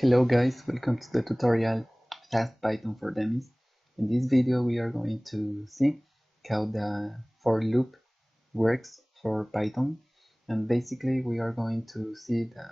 Hello guys, welcome to the tutorial Fast Python for Dummies. In this video we are going to see how the for loop works for Python and basically we are going to see the,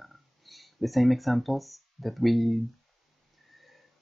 the same examples that we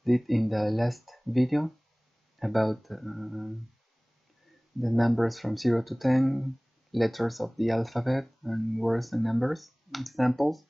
did in the last video about uh, the numbers from 0 to 10, letters of the alphabet and words and numbers examples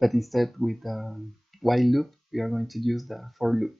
but instead with the while loop we are going to use the for loop.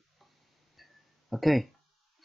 Okay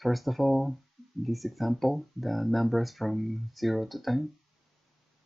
first of all this example the numbers from 0 to 10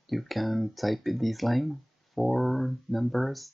you can type this line for numbers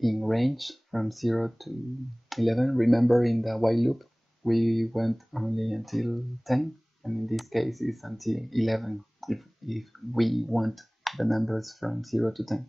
in range from 0 to 11 remember in the while loop we went only until 10 and in this case it's until 11 if, if we want the numbers from 0 to 10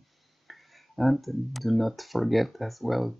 and do not forget as well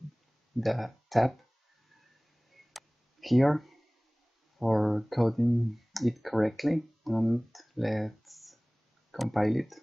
the tab here for coding it correctly and let's compile it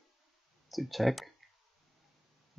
to check.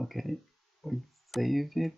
Okay we save it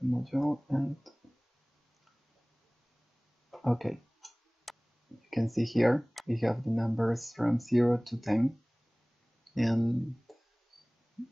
the module and okay you can see here we have the numbers from 0 to 10 and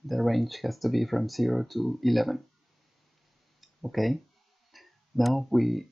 the range has to be from 0 to 11 okay. Now we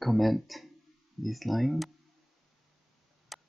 comment this line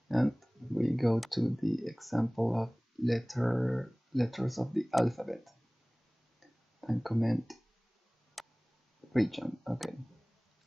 and we go to the example of letter letters of the alphabet and comment region. Okay.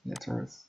Letters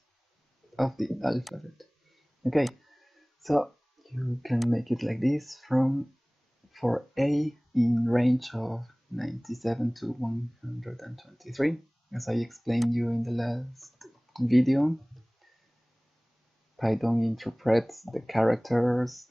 of the alphabet. Okay. So you can make it like this from for a in range of 97 to 123 as I explained you in the last video Python interprets the characters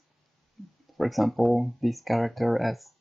for example this character as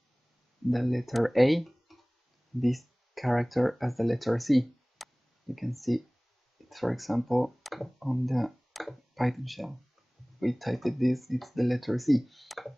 the letter A this character as the letter C. You can see it for example on the Python shell. We typed this it's the letter C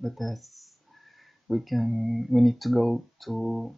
but as we can we need to go to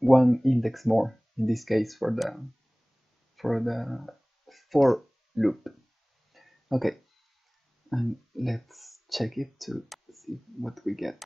one index more in this case for the for the for loop. Okay. And let's check it to see what we get.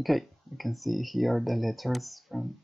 Okay you can see here the letters from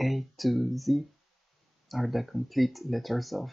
A to Z are the complete letters of,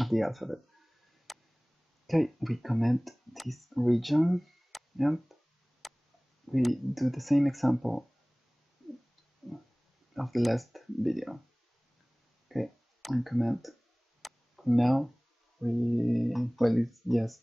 of the alphabet okay we comment this region and we do the same example of the last video. Okay and comment. Now we well it's just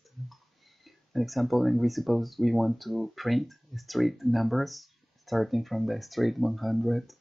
an example and we suppose we want to print street numbers starting from the street 100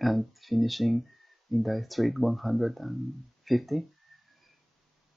and finishing in the street 150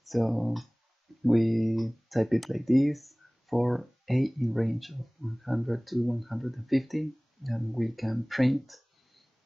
so we type it like this for a in range of 100 to 150 and we can print.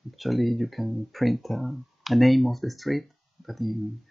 Actually you can print uh, a name of the street but in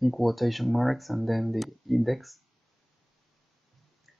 in quotation marks and then the index.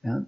And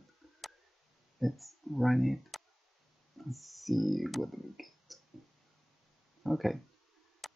let's run it and see what we get. Okay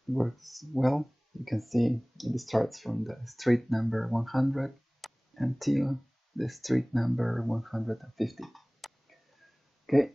it works well. You can see it starts from the street number 100 until the street number 150 okay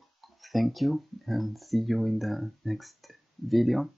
thank you and see you in the next video